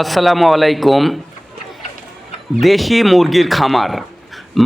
আসসালামু আলাইকুম। দেশি মুরগির খামার।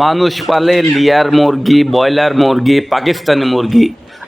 মানুষ পালে লিয়ার মুরগি, ব্রয়লার মুরগি, পাকিস্তানি মুরগি,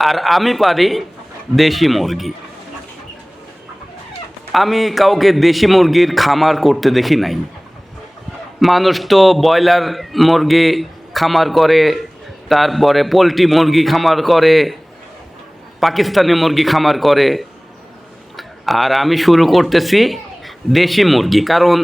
আর আমি পারি দেশি মুরগি। আমি কাউকে দেশি মুরগির খামার করতে দেখি নাই। মানুষ তো ব্রয়লার মুরগি খামার করে, তারপরে পোলট্রি মুরগি খামার করে, পাকিস্তানি মুরগি খামার করে। আর আমি শুরু করতেছি দেশি মুরগি, কারণ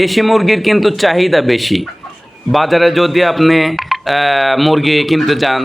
দেশি মুরগির কিন্তু চাহিদা বেশি। বাজারে যদি আপনি মুরগি কিনতে চান,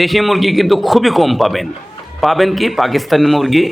দেশি মুরগি কিন্তু খুবই কম পাবেন। পাবেন কি? পাকিস্তানি মুরগি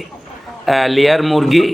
লেয়ার মুরগি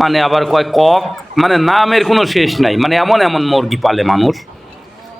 মানে আবার কয় কক মানে নামের কোনো শেষ নাই। মানে এমন এমন মুরগি পালে মানুষ।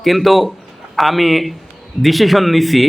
কিন্তু আমি ডিসিশন নিছি,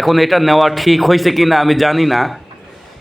এখন এটা নেওয়া ঠিক হয়েছে কি না আমি জানি না।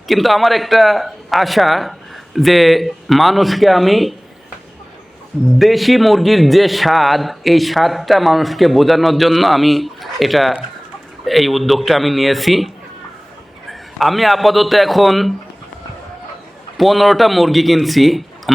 কিন্তু আমার একটা আশা যে মানুষকে আমি দেশি মুরগির যে স্বাদ, এই স্বাদটা মানুষকে বোঝানোর জন্য আমি এটা, এই উদ্যোগটা আমি নিয়েছি। আমি আপাতত এখন পনেরোটা মুরগি কিনছি,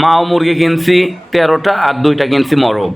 মাও মুরগি কিনছি, তেরোটা আর দুইটা কিনছি মরব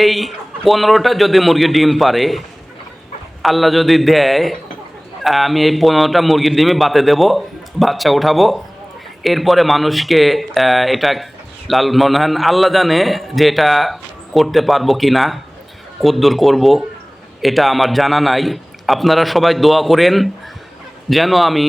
এই পনেরোটা যদি মুরগি ডিম পারে, আল্লাহ যদি দেয়, আমি এই পনেরোটা মুরগির ডিমে বাতে দেব, বাচ্চা উঠাবো। এরপরে মানুষকে এটা লাল মনোহান আল্লাহ জানে যে এটা করতে পারব কি না, কদ্দূর করব, এটা আমার জানা নাই। আপনারা সবাই দোয়া করেন যেন আমি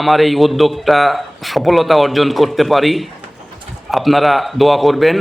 আমার এই উদ্যোগটা সফলতা অর্জন করতে পারি। আপনারা দোয়া করবেন।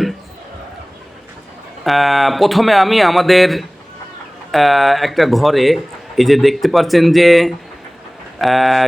প্রথমে আমি আমাদের একটা ঘরে এই যে দেখতে পাচ্ছেন যে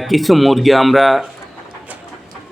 কিছু মুরগি আমরা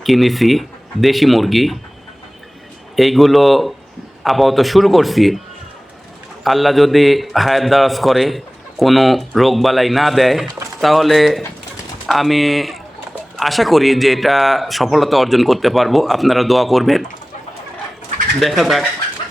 কিনেছি, দেশি মুরগি। এইগুলো আপাতত শুরু করছি। আল্লাহ যদি হায়াত দারাজ করে, কোনো রোগবালাই না দেয়, তাহলে আমি আশা করি যে এটা সফলতা অর্জন করতে পারব। আপনারা দোয়া করবেন। দেখা যাক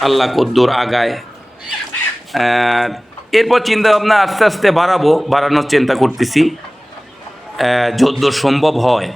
আল্লাহ কদ্দুর আগায়। এরপর চিন্তা ভাবনা আস্তে আস্তে বাড়াবো, বাড়ানোর চিন্তা করতেছি। যদ্দূর সম্ভব হয়।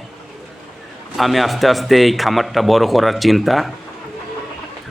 আমি আস্তে আস্তে এই খামারটা বড় করার চিন্তা।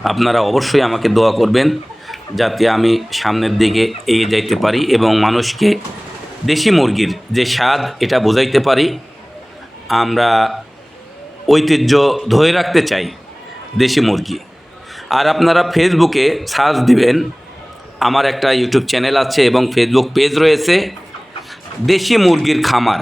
আপনারা অবশ্যই আমাকে দোয়া করবেন যাতে আমি সামনের দিকে এগিয়ে যাইতে পারি এবং মানুষকে দেশি মুরগির যে স্বাদ, এটা বোঝাইতে পারি। আমরা ঐতিহ্য ধরে রাখতে চাই দেশি মুরগি। আর আপনারা ফেসবুকে সার্চ দিবেন। আমার একটা ইউটিউব চ্যানেল আছে এবং ফেসবুক পেজ রয়েছে। দেশি মুরগির খামার।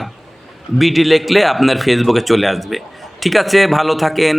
বিডি লেখলে আপনার ফেসবুকে চলে আসবে। ঠিক আছে, ভালো থাকেন,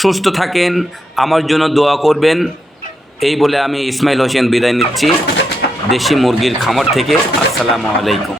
সুস্থ থাকেন, আমার জন্য দোয়া করবেন। এই বলে আমি ইসমাইল হোসেন বিদায় নিচ্ছি। দেশি মুরগির খামার থেকে আসসালামু আলাইকুম।